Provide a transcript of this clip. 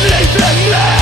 Leave it there.